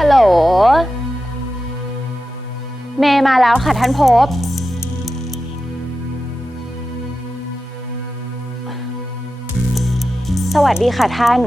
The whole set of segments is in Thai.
ฮัลโหล เมย์มาแล้วค่ะท่านพบ สวัสดีค่ะท่าน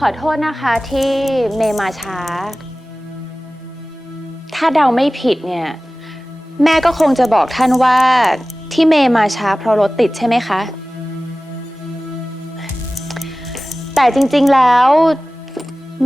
ขอโทษนะคะที่เมย์มาช้า ถ้าเดาไม่ผิดเนี่ย แม่ก็คงจะบอกท่านว่าที่เมย์มาช้าเพราะรถติดใช่ไหมคะ แต่จริงๆแล้ว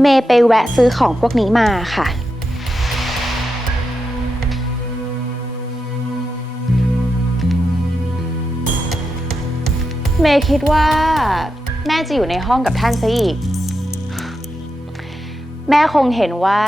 เมย์ไปแวะซื้อของพวกนี้มาค่ะ เมย์คิดว่า แม่จะอยู่ในห้องกับท่านซะอีก แม่คงเห็นว่า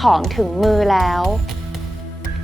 ของถึงมือแล้ว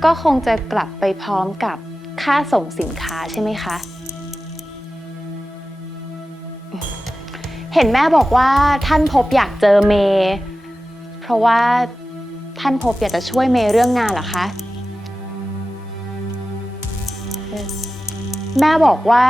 ก็คงจะกลับไปพร้อมกับค่าส่งสินค้าใช่ไหมคะ เห็นแม่บอกว่าท่านพบอยากเจอเมย์เพราะว่าท่านพบอยากจะช่วยเมย์เรื่องงานเหรอคะ แม่บอกว่า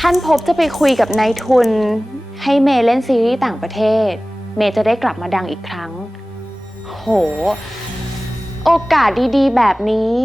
ท่านพบจะไปคุยกับนายทุน ให้เมย์เล่นซีรีส์ต่างประเทศ เมย์จะได้กลับมาดังอีกครั้ง โห โอกาสดีๆ แบบนี้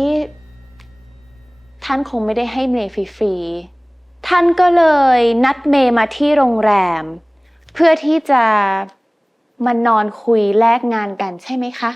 ท่านคงไม่ได้ให้เมย์ฟรีๆ ท่านก็เลยนัดเมย์มาที่โรงแรม เพื่อที่จะมานอนคุยแลกงานกันใช่ไหมคะ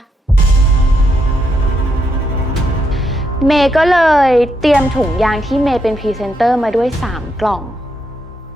เมย์ก็เลยเตรียมถุงยางที่เมย์เป็นพรีเซนเตอร์มาด้วย 3 กล่อง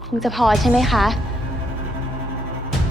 คงจะพอใช่ไหมคะ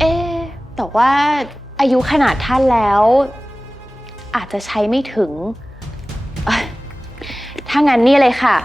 เอ๊ะแต่ว่าอายุขนาดท่านแล้ว อาจจะใช้ไม่ถึงเอ้ยถ้างั้นนี่เลยค่ะ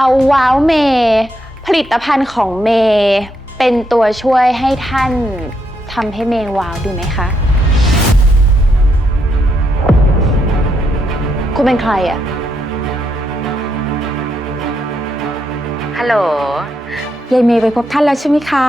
เอาว้าวเมย์ผลิตภัณฑ์ของเมย์เป็นตัวช่วยให้ท่านทำให้เมย์ว้าวดีไหมคะ คุณเป็นใครอะฮัลโหล ยายเมย์ไปพบท่านแล้วใช่ไหมคะ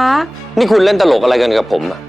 นี่คุณเล่นตลกอะไรกันกับผมอะ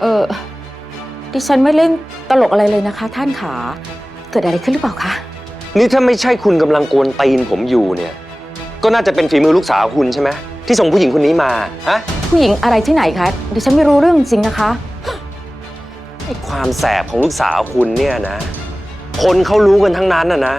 เออ ดิฉันไม่เล่นตลกอะไรเลยนะคะ ท่านขา เกิดอะไรขึ้นหรือเปล่าคะ นี่ถ้าไม่ใช่คุณกำลังโกนตีนผมอยู่เนี่ย ก็น่าจะเป็นฝีมือลูกสาวคุณใช่ไหมที่ส่งผู้หญิงคนนี้มาฮะผู้หญิงอะไรที่ไหนคะดิฉันไม่รู้เรื่องจริงนะคะ ไอ้ความแสบของลูกสาวคุณเนี่ยนะ คนเขารู้กันทั้งนั้นนะนะ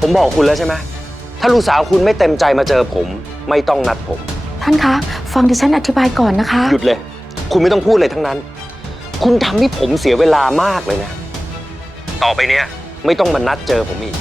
ผมบอกคุณแล้วใช่ไหมถ้าลูกสาวคุณไม่เต็มใจมาเจอผม ไม่ต้องนัดผม ท่านคะ ฟังดิฉันอธิบายก่อนนะคะ หยุดเลย คุณไม่ต้องพูดเลยทั้งนั้น คุณทำให้ผมเสียเวลามากเลยนะ ต่อไปเนี้ยไม่ต้องมานัดเจอผมอีก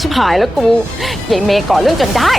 ชิบหายแล้วกูยายเมย์ก่อเรื่องจนได้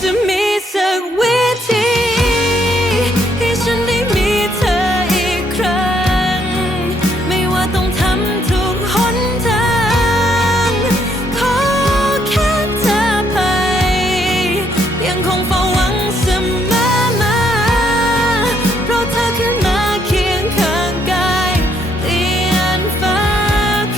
to me.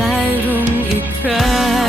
太容易破